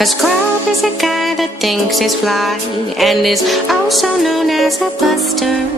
A scrub is a guy that thinks he's fly and is also known as a buster.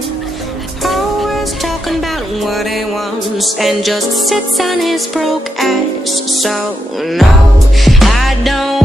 Always talking about what he wants and just sits on his broke ass. So, no, I don't.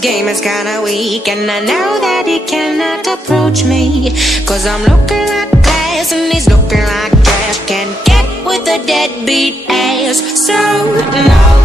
this game is kinda weak And I know that he cannot approach me. Cause I'm looking like glass and he's looking like trash. Can't get with a deadbeat ass. So no.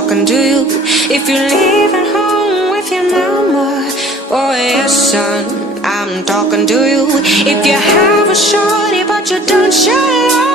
talking to you. If you're leaving home with your mama or your son, I'm talking to you. If you have a shorty but you don't show love.